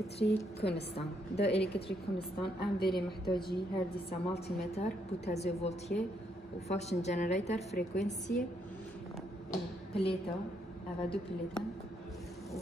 الكتريك كونستان ده الكتريك كونستان ام فيري محتاجي هردسة مالتي متر بوتازيو فولتيه وفاكشن جنريتر فريكونسي بليتا افا دو بليتا و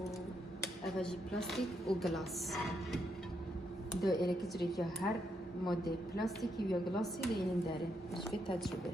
افا جي بلاستيك وغلاس ده الكتريك يا هر ماده بلاستيكي ويا غلاسي لين داره مش في تجربه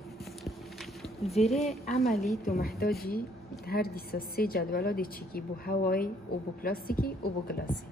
الفيري عملي تو محتاجي هردسة سي جدولا دي تشيكي بو هواي وبو بلاستيكي وبو غلاسي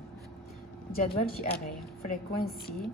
جدول جي فريكونسي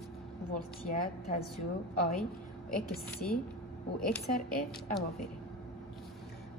فولتيات تازيو اي واكس سي واكس ار اف اوافيري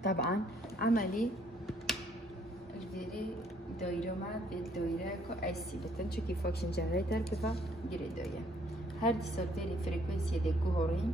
طبعا عملي الفيري دايروما بالدويرة كو اي سي بتنشو كي فاكشن جنريتر كفا جري دويا هر دي سولفيري فريكونسي دي كوهورين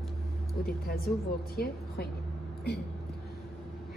ودي تازو فولتية خويني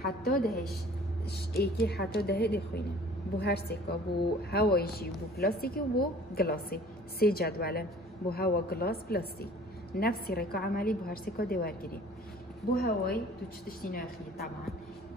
حتى دهش ايكي حتى ده دي خويني بو هر سیکا بو هوایشی بو پلاستیکی و بو گلاسی. سه جدوله بو هوا گلاس پلاستیک. نفس رکا عملی بو هر سیکا دیوارگیری بو هوای تو چتشتی ناخی طبعا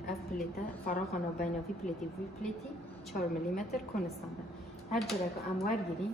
اف پلیتا فراغنا بین في پلیتی وی پلیتی 4 میلیمتر کنستانده هر جرکا اموار گیری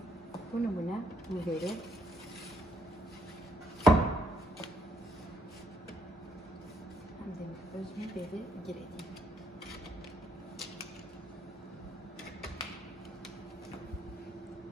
کنو بنا بو غیره همزه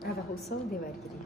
محتاج بی بده گیریدی هذا هو صوت ديوارجري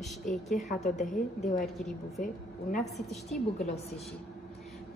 اش ايكي حتى دهي ديوارجري بوفي ونفسي تشتي بو جلاسيشي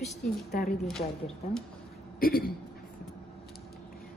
بشتي تاريدي ديوارجرتن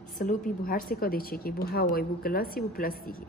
سلوبي بو هر سكا دي چيكي بو هواي بو جلاسي بو بلاستيكي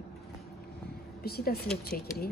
بشتي تا سلوب چيكري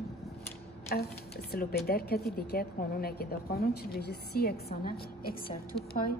اف سلوب در كتي ديكات قانون كده قانون چل ريجي سي اكسانه اكسر تو باي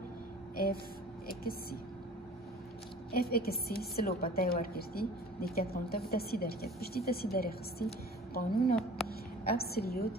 اف اكس سي سلوبا تايوار كرتي دي كات قانون بتا سي در كات بشتي تا داري خستي قانون ابسوليوت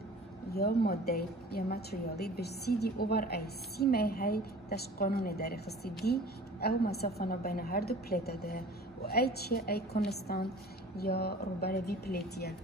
يا مادة يا ماتريالي بش سي دي اوفر اي سي ما هاي تاش قانون داري خستي دي او مسافة بين هر دو بليتا ده و اي تشي اي كونستانت يا روبار في بليتيا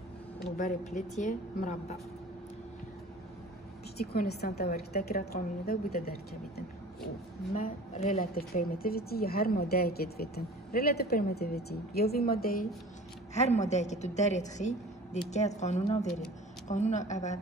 روبار بليتيا مربع. بشتي كونستانت ورك تكرا قانون ده وبدا دار كبيتن ما relative permittivity یا هر ماده که دویتن relative permittivity یا وی ماده هر ماده که تو دارید خی دیگه قانونا وری قانونا اول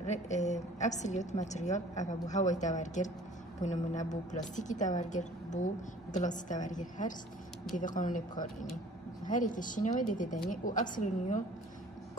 ابسوليوت ماتريال اول بو هوای تورگرد بو نمونه بو پلاستیکی تورگرد بو گلاسی تورگرد هر دیوی قانون بکار هر یکی شینوه دیوی دنی او ابسولونیو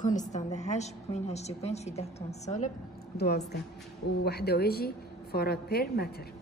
كونستان 8.8.5 في 10 طن صلب 12 وواحدة ويجي فارات بير متر